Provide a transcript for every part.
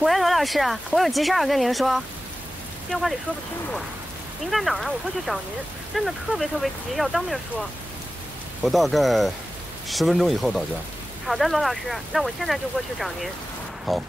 喂，罗老师，我有急事儿跟您说。电话里说不清楚，您在哪儿啊？我过去找您，真的特别特别急，要当面说。我大概十分钟以后到家。好的，罗老师，那我现在就过去找您。好。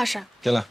罗老师，进来。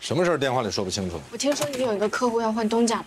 什么事儿电话里说不清楚？我听说你有一个客户要换东家了。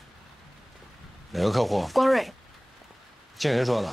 哪个客户？光瑞。听谁说的？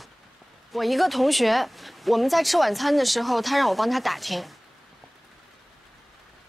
我一个同学，我们在吃晚餐的时候，他让我帮他打听。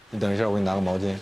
你等一下，我给你拿个毛巾。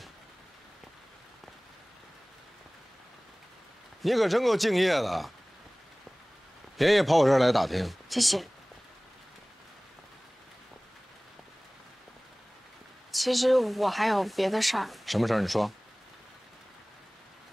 你可真够敬业的，连夜跑我这儿来打听。谢谢。其实我还有别的事儿。什么事儿？你说。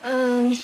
嗯，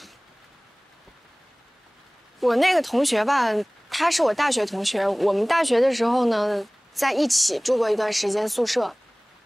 我那个同学吧，他是我大学同学。我们大学的时候呢，在一起住过一段时间宿舍。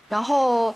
然后，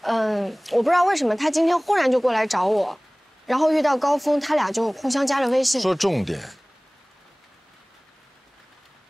嗯，我不知道为什么他今天忽然就过来找我，然后遇到高峰，他俩就互相加了微信。说重点。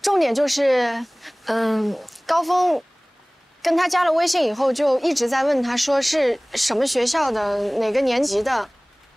重点就是，嗯，高峰。跟他加了微信以后，就一直在问他，说是什么学校的，哪个年级的，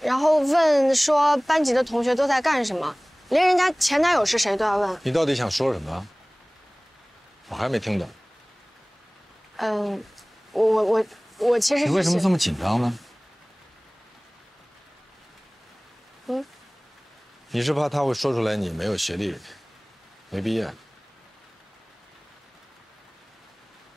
然后问说班级的同学都在干什么，连人家前男友是谁都要问。你到底想说什么？我还没听懂。嗯，我我我我其实你为什么这么紧张呢？嗯，你是怕他会说出来你没有学历，没毕业？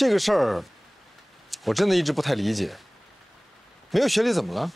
这个事儿，我真的一直不太理解。没有学历怎么了？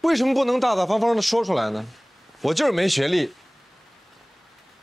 为什么不能大大方方的说出来呢？我就是没学历，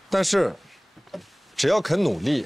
但是只要肯努力，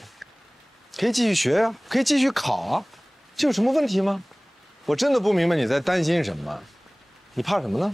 可以继续学呀，可以继续考啊，这有什么问题吗？我真的不明白你在担心什么，你怕什么呢？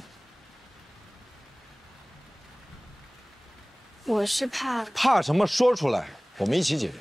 我是怕怕什么？说出来，我们一起解决。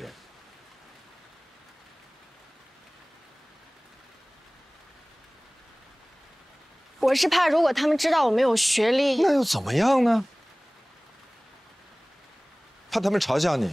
我是怕，如果他们知道我没有学历，那又怎么样呢？怕他们嘲笑你、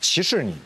歧视你，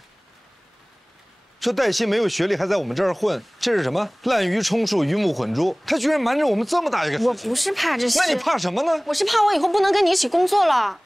说戴西没有学历还在我们这儿混，这是什么？滥竽充数、鱼目混珠。他居然瞒着我们这么大一个事我不是怕这些，那你怕什么呢？我是怕我以后不能跟你一起工作了。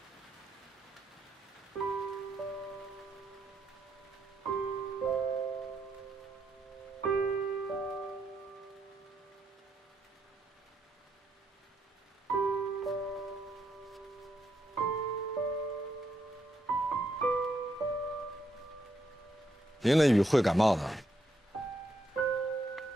淋了雨会感冒的，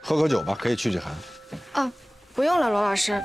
喝口酒吧，可以去去寒。啊，不用了，罗老师，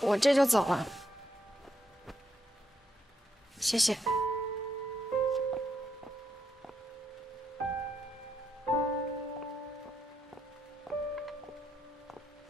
我这就走了，谢谢。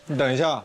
你等一下。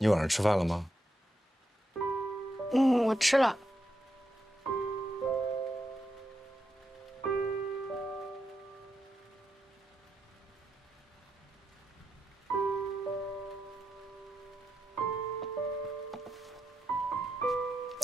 你晚上吃饭了吗？嗯，我吃了。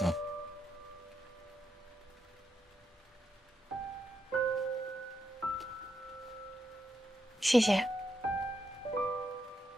啊，谢谢。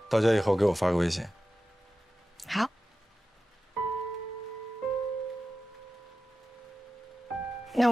到家以后给我发个微信。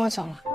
我走了。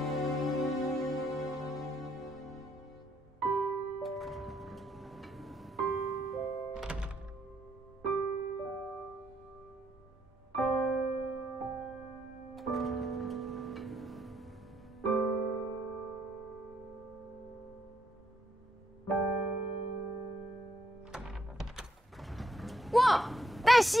黛西，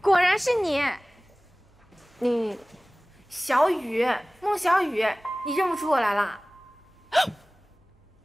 果然是你，你小雨，孟小雨，你认不出我来了？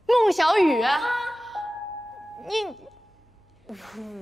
孟小雨，你，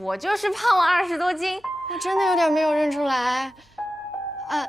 我就是胖了二十多斤，我真的有点没有认出来。呃，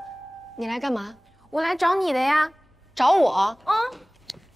你来干嘛？我来找你的呀。找我？嗯，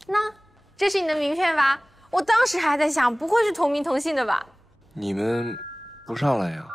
那这是你的名片吧？我当时还在想，不会是同名同姓的吧？你们不上来呀？啊，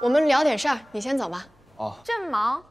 我们聊点事儿，你先走吧。哦正忙，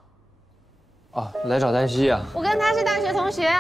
啊，来找丹西呀？我跟他是大学同学。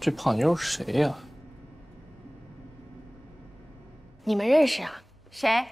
这胖妞是谁呀？你们认识啊？谁？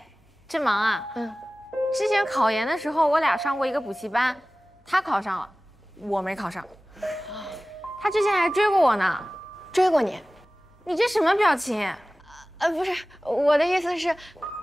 正忙啊？嗯，之前考研的时候，我俩上过一个补习班，他考上了，我没考上。他之前还追过我呢。追过你？你这什么表情？呃，不是，我的意思是，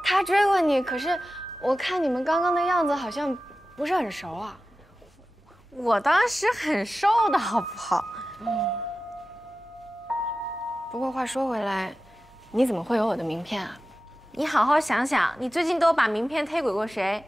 他追过你，可是我看你们刚刚的样子好像不是很熟啊。我当时很瘦的好不好？嗯不过话说回来，你怎么会有我的名片啊？你好好想想，你最近都把名片推给过谁？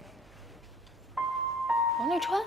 王立春？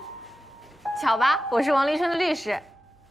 巧吧，我是王立春的律师，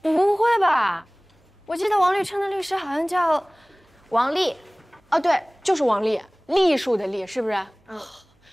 不会吧？我记得王立春的律师好像叫……王丽。哦，对，就是王丽，栗树的栗，是不是？嗯，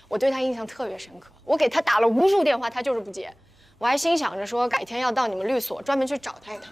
我对他印象特别深刻，我给他打了无数电话，他就是不接。我还心想着说，改天要到你们律所专门去找他一趟。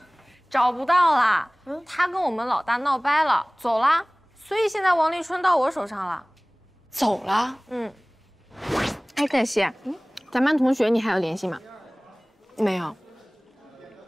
找不到啦，嗯他跟我们老大闹掰了，走啦，所以现在王立春到我手上了。走了？嗯。哎，黛西，嗯，咱班同学你还有联系吗？没有。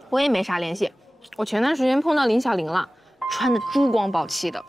我也没啥联系。我前段时间碰到林小玲了，穿的珠光宝气的，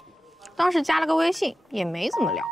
当时加了个微信，也没怎么聊。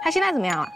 他现在怎么样了？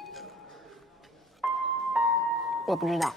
我不知道。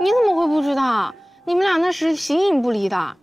你怎么会不知道？你们俩那时形影不离的。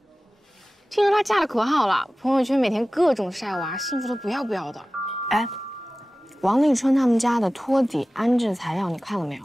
听说她嫁的可好了，朋友圈每天各种晒娃，幸福的不要不要的。哎，王立春他们家的托底安置材料你看了没有？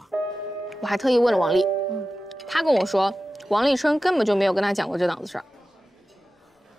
我还特意问了王丽，嗯，她跟我说，王立春根本就没有跟她讲过这档子事儿。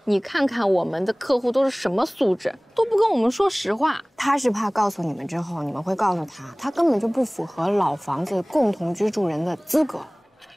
你看看我们的客户都是什么素质，都不跟我们说实话。他是怕告诉你们之后，你们会告诉他，他根本就不符合老房子共同居住人的资格。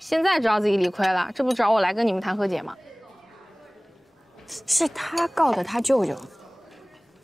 现在知道自己理亏了，这不找我来跟你们谈和解吗？是他告的他舅舅，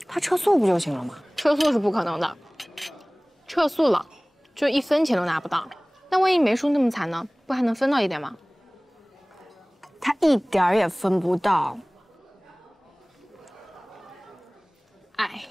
他撤诉不就行了吗？撤诉是不可能的，撤诉了就一分钱都拿不到。那万一没输那么惨呢？不还能分到一点吗？他一点儿也分不到。哎，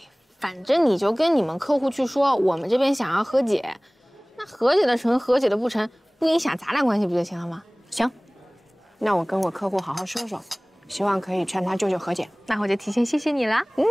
反正你就跟你们客户去说，我们这边想要和解，那和解的成，和解的不成，不影响咱俩关系不就行了吗？行，那我跟我客户好好说说，希望可以劝他舅舅和解。那我就提前谢谢你了。嗯，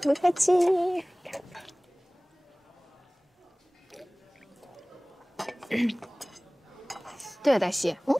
不客气。对了，黛西，嗯，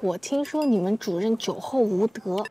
我听说你们主任酒后无德，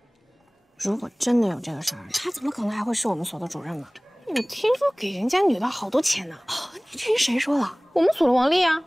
如果真的有这个事儿，他怎么可能还会是我们所的主任嘛？我听说给人家女的好多钱呢。哦，你听谁说的？我们所的王丽啊，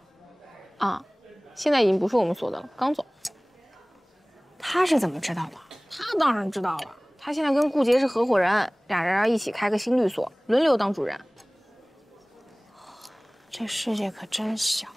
啊，现在已经不是我们所的了，刚走。他是怎么知道的？他当然知道了，他现在跟顾杰是合伙人，俩人要一起开个新律所，轮流当主任。这世界可真小。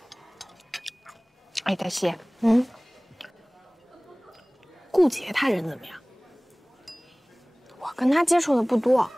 哎，黛西，嗯，顾杰他人怎么样？我跟他接触的不多。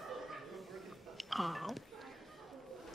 啊，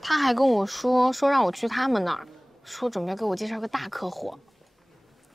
他还跟我说说让我去他们那儿，说准备给我介绍个大客户。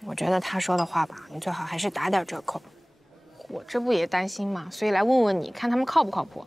我觉得他说的话吧，你最好还是打点折扣。我这不也担心嘛，所以来问问你，看他们靠不靠谱。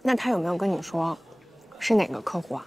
那他有没有跟你说，是哪个客户啊？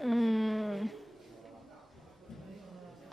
嗯，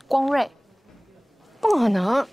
光瑞，不可能，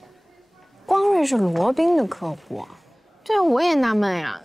光瑞是罗宾的客户。对啊，我也纳闷呀。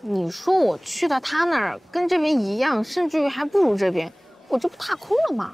你说我去到他那儿跟这边一样，甚至于还不如这边，我这不踏空了吗？